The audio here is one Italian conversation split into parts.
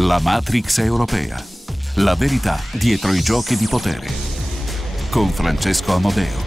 La Matrix europea. La verità dietro i giochi di potere. Con Francesco Amodeo.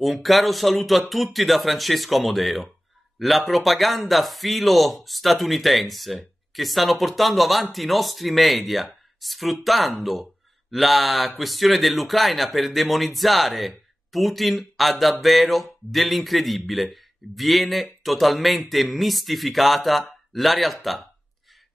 Un caro saluto a tutti da Francesco Amodeo. La propaganda filo statunitense che stanno portando avanti i nostri media, sfruttando la questione dell'Ucraina per demonizzare Putin ha davvero dell'incredibile. Viene totalmente mistificata la realtà.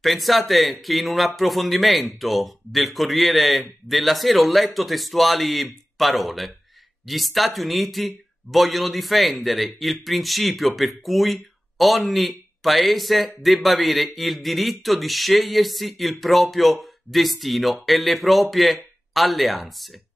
Pensate che in un approfondimento del Corriere della Sera ho letto testuali parole. Gli Stati Uniti vogliono difendere il principio per cui ogni paese debba avere il diritto di scegliersi il proprio destino e le proprie alleanze.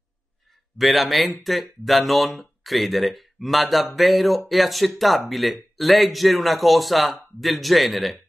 Veramente da non credere, ma davvero è accettabile leggere una cosa del genere?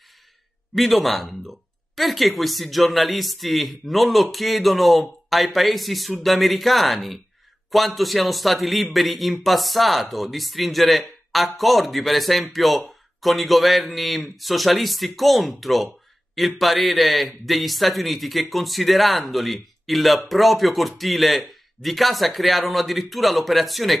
Mi domando, perché questi giornalisti non lo chiedono ai paesi sudamericani, quanto siano stati liberi in passato di stringere accordi, per esempio, con i governi socialisti contro il parere degli Stati Uniti che considerandoli il proprio cortile di casa crearono addirittura l'operazione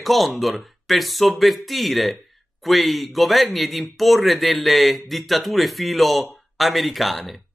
Condor per sovvertire quei governi ed imporre delle dittature filo americane.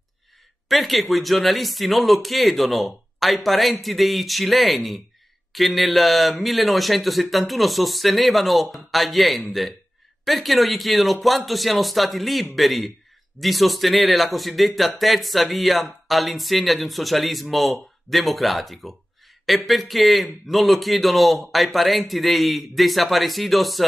Perché quei giornalisti non lo chiedono ai parenti dei cileni che nel 1971 sostenevano Allende? Perché non gli chiedono quanto siano stati liberi di sostenere la cosiddetta terza via all'insegna di un socialismo democratico? E perché non lo chiedono ai parenti dei desaparecidos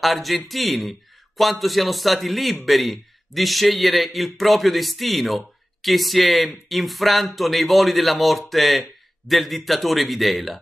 argentini quanto siano stati liberi di scegliere il proprio destino che si è infranto nei voli della morte del dittatore Videla.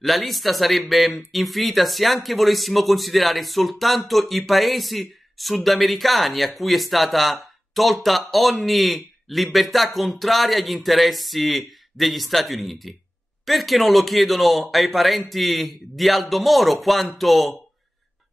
La lista sarebbe infinita se anche volessimo considerare soltanto i paesi sudamericani a cui è stata tolta ogni libertà contraria agli interessi degli Stati Uniti. Perché non lo chiedono ai parenti di Aldo Moro quanto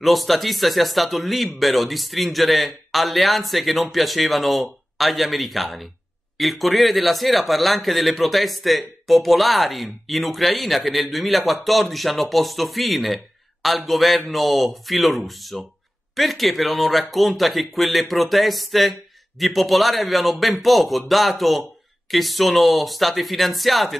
lo statista sia stato libero di stringere alleanze che non piacevano agli americani. Il Corriere della Sera parla anche delle proteste popolari in Ucraina che nel 2014 hanno posto fine al governo filorusso. Perché però non racconta che quelle proteste di popolari avevano ben poco, dato che sono state finanziate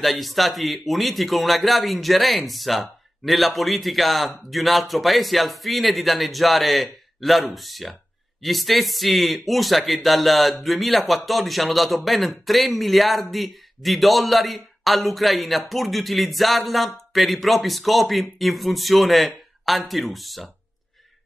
dagli Stati Uniti con una grave ingerenza nella politica di un altro paese al fine di danneggiare la Russia. Gli stessi USA che dal 2014 hanno dato ben 3 miliardi di dollari all'Ucraina pur di utilizzarla per i propri scopi in funzione antirussa.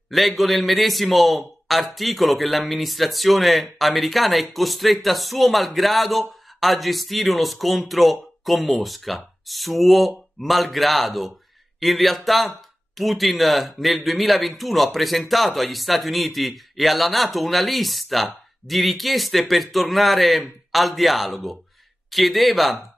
Leggo nel medesimo articolo che l'amministrazione americana è costretta a suo malgrado a gestire uno scontro con Mosca. Suo malgrado. In realtà Putin nel 2021 ha presentato agli Stati Uniti e alla Nato una lista di richieste per tornare al dialogo. Chiedeva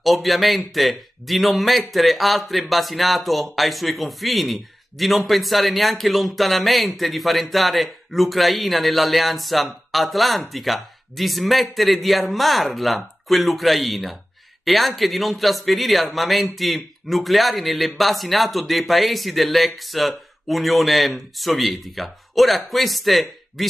ovviamente di non mettere altre basi NATO ai suoi confini, di non pensare neanche lontanamente di far entrare l'Ucraina nell'alleanza atlantica, di smettere di armarla quell'Ucraina e anche di non trasferire armamenti nucleari nelle basi NATO dei paesi dell'ex Unione Sovietica. Ora queste vi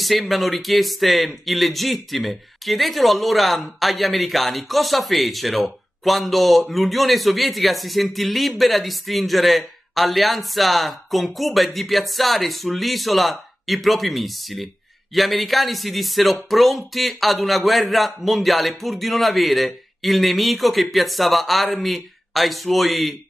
sembrano richieste illegittime? Chiedetelo allora agli americani cosa fecero quando l'Unione Sovietica si sentì libera di stringere alleanza con Cuba e di piazzare sull'isola i propri missili. Gli americani si dissero pronti ad una guerra mondiale pur di non avere il nemico che piazzava armi ai suoi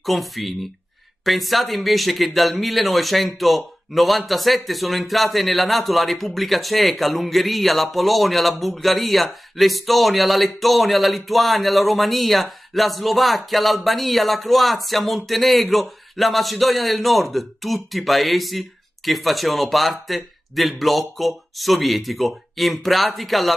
confini. Pensate invece che dal 1997 sono entrate nella Nato la Repubblica Ceca, l'Ungheria, la Polonia, la Bulgaria, l'Estonia, la Lettonia, la Lituania, la Romania, la Slovacchia, l'Albania, la Croazia, Montenegro, la Macedonia del Nord, tutti paesi che facevano parte del blocco sovietico. In pratica la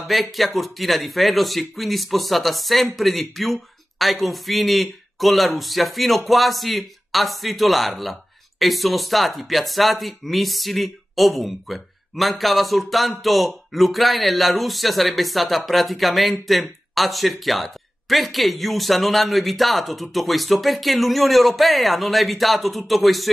vecchia cortina di ferro si è quindi spostata sempre di più ai confini con la Russia, fino quasi a stritolarla e sono stati piazzati missili ovunque. Mancava soltanto l'Ucraina e la Russia sarebbe stata praticamente accerchiata. Perché gli USA non hanno evitato tutto questo? Perché l'Unione Europea non ha evitato tutto questo?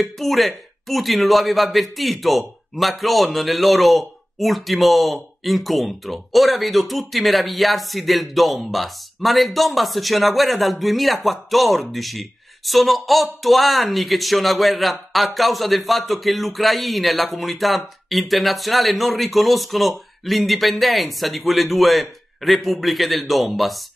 Eppure Putin lo aveva avvertito Macron nel loro ultimo incontro. Ora vedo tutti meravigliarsi del Donbass, ma nel Donbass c'è una guerra dal 2014. Sono otto anni che c'è una guerra a causa del fatto che l'Ucraina e la comunità internazionale non riconoscono l'indipendenza di quelle due repubbliche del Donbass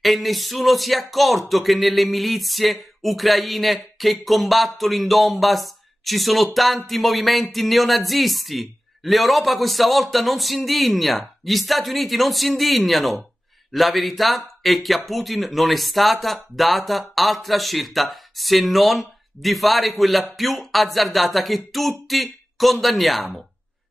e nessuno si è accorto che nelle milizie ucraine che combattono in Donbass ci sono tanti movimenti neonazisti. L'Europa questa volta non si indigna, gli Stati Uniti non si indignano. La verità è che a Putin non è stata data altra scelta se non di fare quella più azzardata che tutti condanniamo.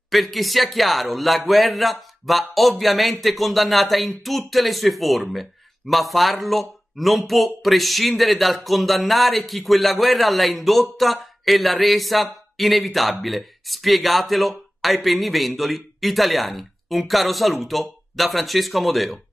Perché sia chiaro, la guerra va ovviamente condannata in tutte le sue forme, ma farlo non può prescindere dal condannare chi quella guerra l'ha indotta e l'ha resa inevitabile. Spiegatelo ai pennivendoli italiani. Un caro saluto da Francesco Amodeo.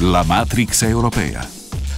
La Matrix europea.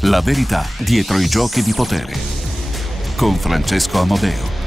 La verità dietro i giochi di potere. Con Francesco Amodeo.